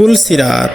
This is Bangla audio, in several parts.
পুলসিরাত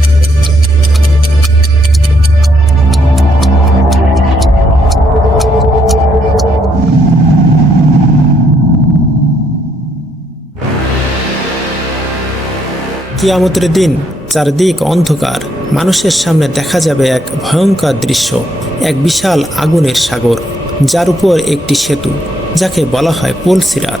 কিয়ামতের দিন চারদিক অন্ধকার। মানুষের সামনে দেখা যাবে এক ভয়ঙ্কর দৃশ্য, এক বিশাল আগুনের সাগর, যার উপর একটি সেতু, যাকে বলা হয় পুলসিরাত।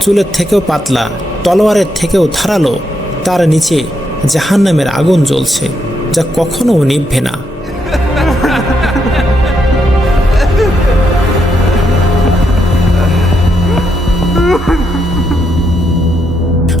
চুলের থেকেও পাতলা, তলোয়ারের থেকেও ধারালো, তার নিচে জাহান্নামের আগুন জ্বলছে, যা কখনো নিভবে না।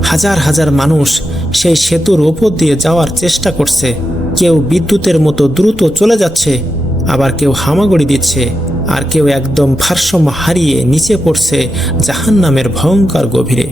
হাজার হাজার মানুষ সেই সেতুর ওপর দিয়ে যাওয়ার চেষ্টা করছে। কেউ বিদ্যুতের মতো দ্রুত চলে যাচ্ছে, আবার কেউ হামাগুড়ি দিচ্ছে, আর কেউ একদম ভারসাম্য হারিয়ে নিচে পড়ছে জাহান্নামের ভয়ঙ্কর গভীরে।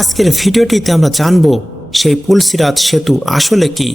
আজকের ভিডিওটিতে আমরা জানব, সেই পুলসিরাত সেতু আসলে কি?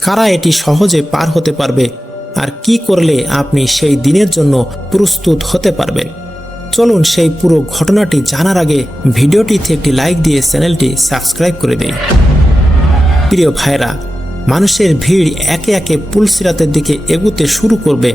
কারা এটি সহজে পার হতে পারবে? আর কি করলে আপনি সেই দিনের জন্য প্রস্তুত হতে পারবেন? চলুন সেই পুরো ঘটনাটি জানার আগে ভিডিওটিতে একটি লাইক দিয়ে চ্যানেলটি সাবস্ক্রাইব করে দিন প্রিয় ভাইরা মানুষের ভিড় একে একে পুলসিরাতের দিকে এগুতে শুরু করবে।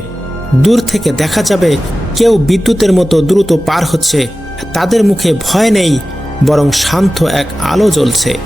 দূর থেকে দেখা যাবে কেউ বিদ্যুতের মতো দ্রুত পার হচ্ছে। তাদের মুখে ভয় নেই, বরং শান্ত এক আলো জ্বলছে।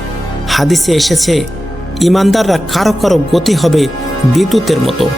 হাদিসে এসেছে, ইমানদাররা কারও কারও গতি হবে বিদ্যুতের মতো,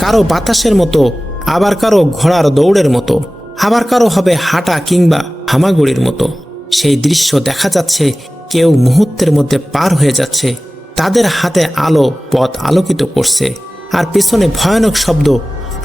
কারও বাতাসের মতো, আবার কারও ঘোড়ার দৌড়ের মতো, আবার কারও হবে হাঁটা কিংবা হামাগুড়ির মতো। সেই দৃশ্য দেখা যাচ্ছে, কেউ মুহূর্তের মধ্যে পার হয়ে যাচ্ছে। তাদের হাতে আলো পথ আলোকিত করছে। আর পেছনে ভয়ানক শব্দ,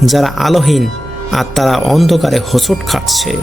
যারা আলোহীন, আর তারা অন্ধকারে হোঁচট খাচ্ছে।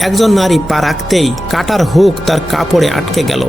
একজন নারী পা রাখতেই কাটার হুক তার কাপড়ে আটকে গেল।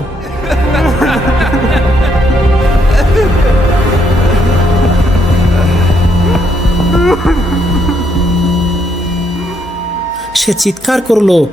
সে চিৎকার করল,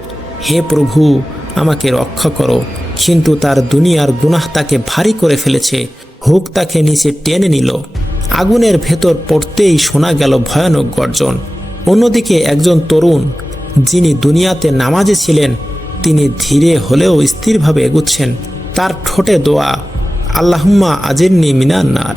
হে প্রভু, আমাকে রক্ষা করো। কিন্তু তার দুনিয়ার গুনাহ তাকে ভারী করে ফেলেছে। হুক তাকে নিচে টেনে নিল। আগুনের ভেতর পড়তেই শোনা গেল ভয়ানক গর্জন। অন্যদিকে একজন তরুণ, যিনি দুনিয়াতে নামাজে ছিলেন, তিনি ধীরে হলেও স্থিরভাবে এগুচ্ছেন। তার ঠোঁটে দোয়া, আল্লাহুম্মা আজিরনি মিনান্নার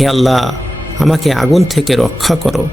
হে আল্লাহ, আমাকে আগুন থেকে রক্ষা করো।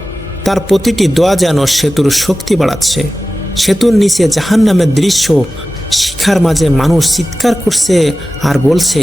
তার প্রতিটি দোয়া যেন সেতুর শক্তি বাড়াচ্ছে। সেতুর নিচে জাহান নামের দৃশ্য, শিখার মাঝে মানুষ চিৎকার করছে আর বলছে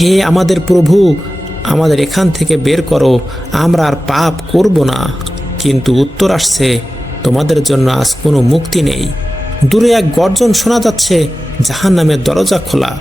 হে আমাদের প্রভু, আমাদের এখান থেকে বের করো, আমরা আর পাপ করব না। কিন্তু উত্তর আসছে, তোমাদের জন্য আজ কোনো মুক্তি নেই। দূরে এক গর্জন শোনা যাচ্ছে জাহান নামের দরজা খোলা।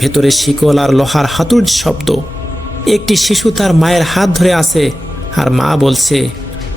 ভেতরে শিকল আর লোহার হাতুর শব্দ। একটি শিশু তার মায়ের হাত ধরে আছে, আর মা বলছে,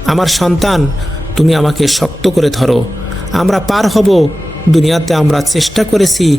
আমার সন্তান, তুমি আমাকে শক্ত করে ধরো। আমরা পার হব। দুনিয়াতে আমরা চেষ্টা করেছি,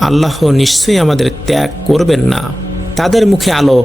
আল্লাহ নিশ্চয়ই আমাদের ত্যাগ করবেন না। তাদের মুখে আলো,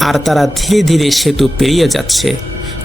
আর তারা ধীরে ধীরে সেতু পেরিয়ে যাচ্ছে।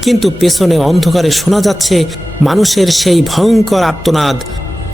কিন্তু পেছনে অন্ধকারে শোনা যাচ্ছে মানুষের সেই ভয়ঙ্কর আর্তনাদ।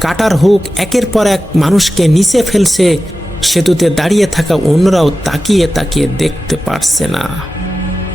কাটার হুক একের পর এক মানুষকে নিচে ফেলছে। সেতুতে দাঁড়িয়ে থাকা অন্যরাও তাকিয়ে তাকিয়ে দেখতে পারছে না।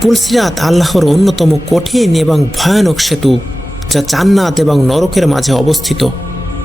পুলসিরাত আল্লাহর অন্যতম কঠিন এবং ভয়ানক সেতু, যা জান্নাত এবং নরকের মাঝে অবস্থিত।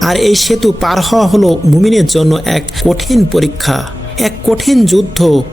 আর এই সেতু পার হওয়া হলো মুমিনের জন্য এক কঠিন পরীক্ষা, এক কঠিন যুদ্ধ।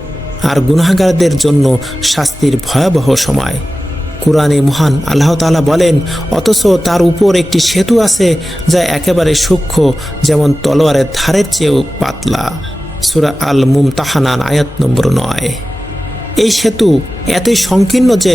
আর গুনাহগারদের জন্য শাস্তির ভয়াবহ সময়। কোরআনে মহান আল্লাহ তালা বলেন, অথচ তার উপর একটি সেতু আছে যা একেবারে সূক্ষ্ম, যেমন তলোয়ারের ধারের চেয়েও পাতলা। সুরা আল মুমতাহানান আয়াত নম্বর নয়। এই সেতু এতই সংকীর্ণ যে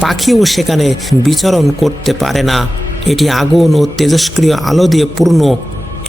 পাখিও সেখানে বিচরণ করতে পারে না। এটি আগুন ও তেজস্ক্রিয় আলো দিয়ে পূর্ণ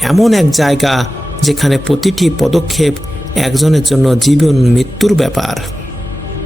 এমন এক জায়গা যেখানে প্রতিটি পদক্ষেপ একজনের জন্য জীবন মৃত্যুর ব্যাপার।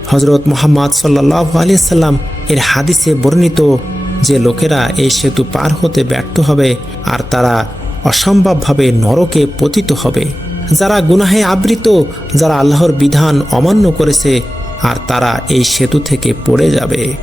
হজরত মোহাম্মদ সাল্লাহ আলিয়াল্লাম এর হাদিসে বর্ণিত যে লোকেরা এই সেতু পার হতে ব্যর্থ হবে আর তারা অসম্ভবভাবে নরকে পতিত হবে। যারা গুনাহে আবৃত, যারা আল্লাহর বিধান অমান্য করেছে, আর তারা এই সেতু থেকে পড়ে যাবে।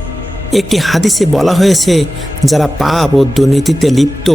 একটি হাদিসে বলা হয়েছে, যারা পাপ ও দুর্নীতিতে লিপ্ত,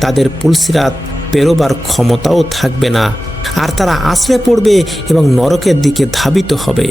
তাদের পুলসিরাত পেরোবার ক্ষমতাও থাকবে না। আর তারা আশ্রয় পড়বে এবং নরকের দিকে ধাবিত হবে।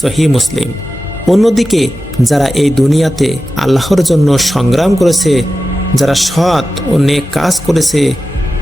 সহি মুসলিম, অন্যদিকে যারা এই দুনিয়াতে আল্লাহর জন্য সংগ্রাম করেছে, যারা সৎ ও নেক কাজ করেছে,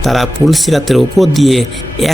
তারা পুলসিরাতের উপর দিয়ে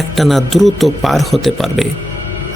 একটানা দ্রুত পার হতে পারবে।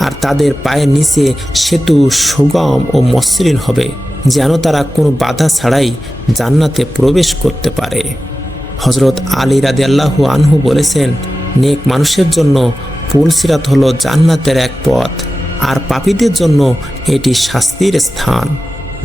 আর তাদের পায়ের নিচে সেতু সুগম ও মসৃণ হবে, যেন তারা কোনো বাধা ছাড়াই জান্নাতে প্রবেশ করতে পারে। হজরত আলী রাদি আল্লাহু আনহু বলেছেন নেক মানুষের জন্য পুলসিরাত হলো জান্নাতের এক পথ, আর পাপীদের জন্য এটি শাস্তির স্থান।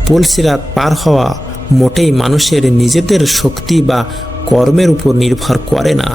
পুলসিরাত পার হওয়া মোটেই মানুষের নিজেদের শক্তি বা কর্মের উপর নির্ভর করে না।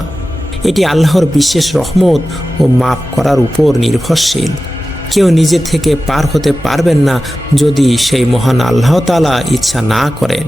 এটি আল্লাহর বিশেষ রহমত ও মাফ করার উপর নির্ভরশীল। কেউ নিজে থেকে পার হতে পারবেন না যদি সেই মহান আল্লাহ তালা ইচ্ছা না করেন।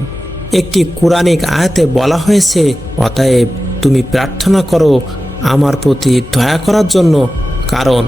একটি কোরআনিক আয়াতে বলা হয়েছে, অতএব তুমি প্রার্থনা করো আমার প্রতি দয়া করার জন্য, কারণ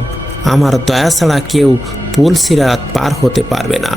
আমার দয়া ছাড়া কেউ পুলসিরাত পার হতে পারবে না।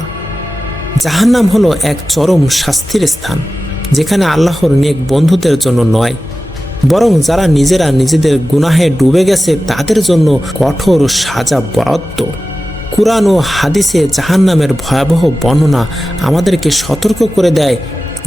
জাহান্নাম হলো এক চরম শাস্তির স্থান, যেখানে আল্লাহর নেক বন্ধুদের জন্য নয়, বরং যারা নিজেরা নিজেদের গুনাহে ডুবে গেছে তাদের জন্য কঠোর সাজা বরাদ্দ। কুরআন ও হাদিসে জাহান্নামের ভয়াবহ বর্ণনা আমাদেরকে সতর্ক করে দেয়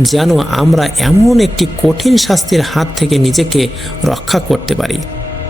যেন আমরা এমন একটি কঠিন শাস্তির হাত থেকে নিজেকে রক্ষা করতে পারি।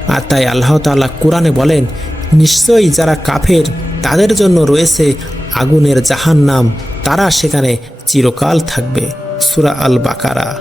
আর তাই আল্লাহ তাআলা কোরআনে বলেন, নিশ্চয়ই যারা কাফের, তাদের জন্য রয়েছে আগুনের জাহান্নাম। তারা সেখানে চিরকাল থাকবে। সুরা আল বাকারা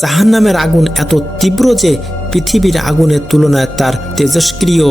জাহান্নামের আগুন এত তীব্র যে পৃথিবীর আগুনের তুলনায় তার তেজস্ক্রিয়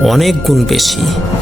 অনেক গুণ বেশি।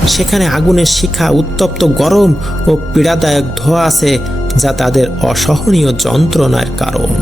সেখানে আগুনের শিখা, উত্তপ্ত গরম ও পীড়াদায়ক ধোয়া আছে যা তাদের অসহনীয় যন্ত্রণার কারণ।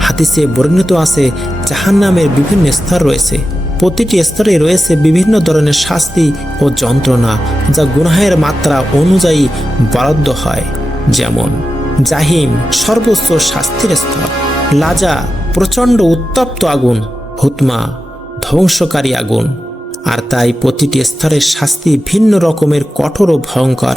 হাদিসে বর্ণিত আছে, জাহান্নামের বিভিন্ন স্তর রয়েছে। প্রতিটি স্তরে রয়েছে বিভিন্ন ধরনের শাস্তি ও যন্ত্রণা যা গুনাহের মাত্রা অনুযায়ী বরাদ্দ হয়। যেমন, জাহিম সর্বোচ্চ শাস্তির স্তর, লাজা প্রচণ্ড উত্তপ্ত আগুন, হুতমা ধ্বংসকারী আগুন। আর তাই প্রতিটি স্তরের শাস্তি ভিন্ন রকমের কঠোর ও ভয়ঙ্কর।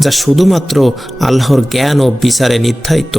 যা শুধুমাত্র আল্লাহর জ্ঞান ও বিচারে নির্ধারিত।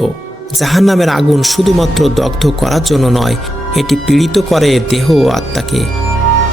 জাহান্নামের আগুন শুধুমাত্র দগ্ধ করার জন্য নয়, এটি পীড়িত করে দেহ ও আত্মাকে।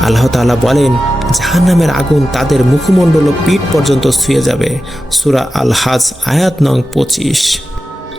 আল্লাহ তাআলা বলেন, জাহান্নামের আগুন তাদের মুখমণ্ডল পিঠ পর্যন্ত ছুঁয়ে যাবে। সুরা আল হাজ আয়াত নং পঁচিশ।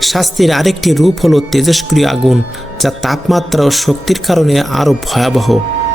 শাস্তির আরেকটি রূপ হলো তেজস্ক্রিয় আগুন, যা তাপমাত্রা ও শক্তির কারণে আরও ভয়াবহ।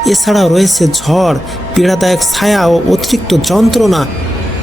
এছাড়াও রয়েছে ঝড়, পীড়াদায়ক ছায়া ও অতিরিক্ত যন্ত্রণা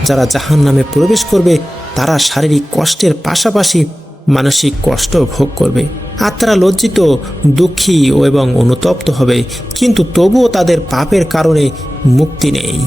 যারা জাহান নামে প্রবেশ করবে, তারা শারীরিক কষ্টের পাশাপাশি মানসিক কষ্ট ভোগ করবে। আত্মারা লজ্জিত, দুঃখী ও এবং অনুতপ্ত হবে। কিন্তু তবুও তাদের পাপের কারণে মুক্তি নেই।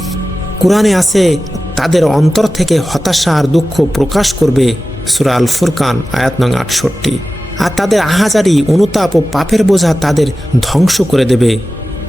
কোরআনে আছে, তাদের অন্তর থেকে হতাশা আর দুঃখ প্রকাশ করবে সুরাল ফুরকান আয়াত নং আটষট্টি। আর তাদের আহাজারি, অনুতাপ ও পাপের বোঝা তাদের ধ্বংস করে দেবে।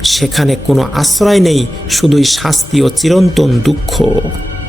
সেখানে কোনো আশ্রয় নেই, শুধুই শাস্তি ও চিরন্তন দুঃখ।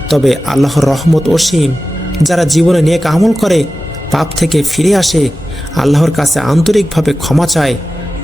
তবে আল্লাহর রহমত অসীম। যারা জীবনে নেক আমল করে, পাপ থেকে ফিরে আসে, আল্লাহর কাছে আন্তরিকভাবে ক্ষমা চায়,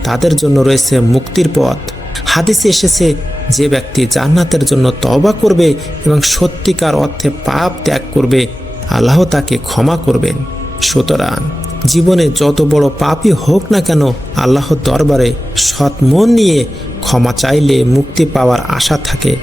তাদের জন্য রয়েছে মুক্তির পথ। হাদিসে এসেছে, যে ব্যক্তি জান্নাতের জন্য তওবা করবে এবং সত্যিকার অর্থে পাপ ত্যাগ করবে, আল্লাহ তাকে ক্ষমা করবেন। সুতরাং জীবনে যত বড় পাপই হোক না কেন, আল্লাহর দরবারে সৎ মন নিয়ে ক্ষমা চাইলে মুক্তি পাওয়ার আশা থাকে।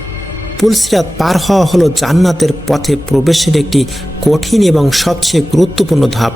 পুলসিরাত পার হওয়া হলো জান্নাতের পথে প্রবেশের একটি কঠিন এবং সবচেয়ে গুরুত্বপূর্ণ ধাপ।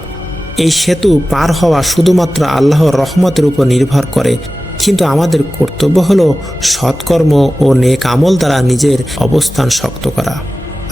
এই সেতু পার হওয়া শুধুমাত্র আল্লাহর রহমতের উপর নির্ভর করে, কিন্তু আমাদের কর্তব্য হলো সৎকর্ম ও নেক আমল দ্বারা নিজের অবস্থান শক্ত করা।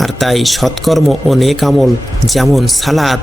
আর তাই সৎকর্ম ও নেক আমল যেমন সালাদ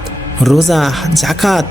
রোজা জাকাত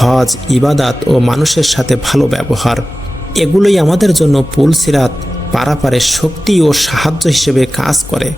হজ, ইবাদাত ও মানুষের সাথে ভালো ব্যবহার, এগুলোই আমাদের জন্য পুল সিরাত পারাপারের শক্তি ও সাহায্য হিসেবে কাজ করে।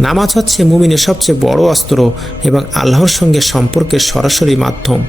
নামাজ হচ্ছে মুমিনের সবচেয়ে বড় অস্ত্র এবং আল্লাহর সঙ্গে সম্পর্কের সরাসরি মাধ্যম।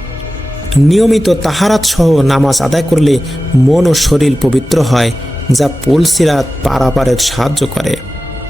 নিয়মিত তাহারাত সহ নামাজ আদায় করলে মন ও শরীর পবিত্র হয়, যা পুল সিরাত পারাপারের সাহায্য করে।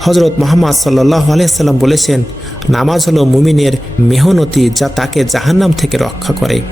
হজরত মোহাম্মদ সাল্লাহ আলাইসাল্লাম বলেছেন, নামাজ হলো মুমিনের মেহনতি যা তাকে জাহান্নাম থেকে রক্ষা করে।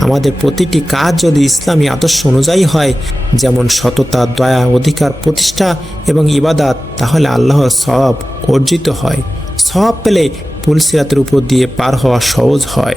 আমাদের প্রতিটি কাজ যদি ইসলামী আদর্শ অনুযায়ী হয়, যেমন সততা, দয়া, অধিকার, প্রতিষ্ঠা এবং ইবাদাত, তাহলে আল্লাহর সব অর্জিত হয়। সব পেলে পুলসিরাতের উপর দিয়ে পার হওয়া সহজ হয়।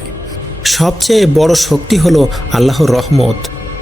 সবচেয়ে বড় শক্তি হলো আল্লাহর রহমত।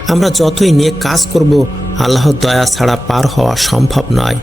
আমরা যতই নিয়ে কাজ করব, আল্লাহর দয়া ছাড়া পার হওয়া সম্ভব নয়।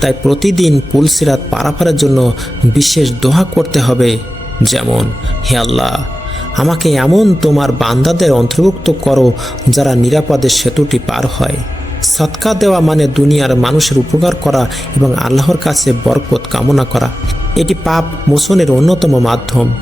তাই প্রতিদিন পুলসিরাত পারাপারের জন্য বিশেষ দোহা করতে হবে। যেমন, হে আল্লাহ আমাকে এমন তোমার বান্দাদের অন্তর্ভুক্ত করো যারা নিরাপদে সেতুটি পার হয়। সৎকা দেওয়া মানে দুনিয়ার মানুষের উপকার করা এবং আল্লাহর কাছে বরকত কামনা করা। এটি পাপ মোচনের অন্যতম মাধ্যম।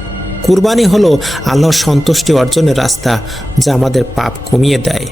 কুরবানি হলো আল্লাহর সন্তুষ্টি অর্জনের রাস্তা যা আমাদের পাপ কমিয়ে দেয়।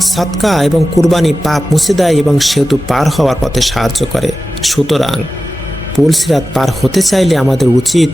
সৎকা এবং কুরবানি পাপ মুছে দেয় এবং সেতু পার হওয়ার পথে সাহায্য করে। সুতরাং পুলসিরাত পার হতে চাইলে আমাদের উচিত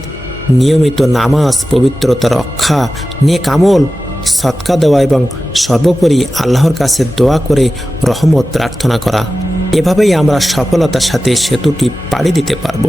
নিয়মিত নামাজ, পবিত্রতা, রক্ষা, নেক আমল, সৎকা দেওয়া এবং সর্বোপরি আল্লাহর কাছে দোয়া করে রহমত প্রার্থনা করা। এভাবেই আমরা সফলতার সাথে সেতুটি পাড়ি দিতে পারব।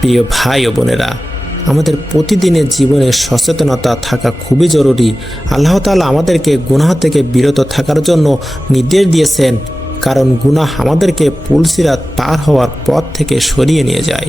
প্রিয় ভাই ও বোনেরা, আমাদের প্রতিদিনের জীবনে সচেতনতা থাকা খুবই জরুরি। আল্লাহ তাআলা আমাদেরকে গুনাহ থেকে বিরত থাকার জন্য নির্দেশ দিয়েছেন, কারণ গুনাহ আমাদেরকে পুলসিরাত পার হওয়ার পথ থেকে সরিয়ে নিয়ে যায়।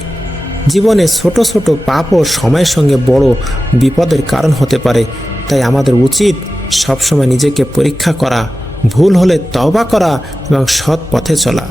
জীবনে ছোট ছোট পাপও সময়ের সঙ্গে বড় বিপদের কারণ হতে পারে। তাই আমাদের উচিত সবসময় নিজেকে পরীক্ষা করা, ভুল হলে তওবা করা এবং সৎ পথে চলা।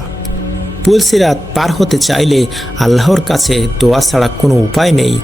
পুলসিরাত পার হতে চাইলে আল্লাহর কাছে দোয়া ছাড়া কোনো উপায় নেই।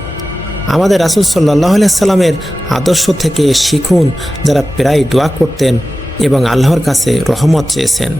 আমাদের রাসুল সাল্লাহ সাল্লামের আদর্শ থেকে শিখুন যারা প্রায় দোয়া করতেন এবং আল্লাহর কাছে রহমত চেয়েছেন।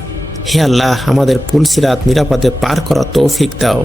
হে আল্লাহ, আমাদের পুলসিরাত নিরাপদে পার করা তৌফিক দাও।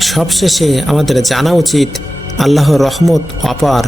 সবশেষে আমাদের জানা উচিত, আল্লাহর রহমত অপার।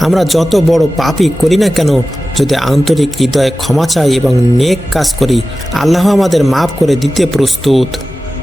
আমরা যত বড় পাপই করি না কেন, যদি আন্তরিক হৃদয়ে ক্ষমা চাই এবং নেক কাজ করি, আল্লাহ আমাদের মাফ করে দিতে প্রস্তুত।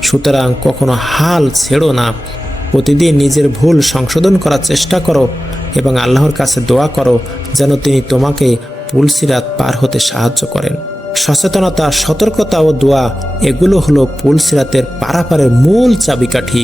সুতরাং কখনো হাল ছেড়ো না। প্রতিদিন নিজের ভুল সংশোধন করার চেষ্টা করো এবং আল্লাহর কাছে দোয়া করো, যেন তিনি তোমাকে পুলসিরাত পার হতে সাহায্য করেন। সচেতনতা, সতর্কতা ও দোয়া, এগুলো হলো পুল সিরাতের পারাপারের মূল চাবিকাঠি।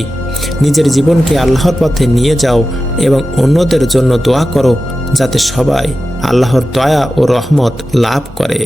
নিজের জীবনকে আল্লাহর পথে নিয়ে যাও এবং অন্যদের জন্য দোয়া করো যাতে সবাই আল্লাহর দয়া ও রহমত লাভ করে।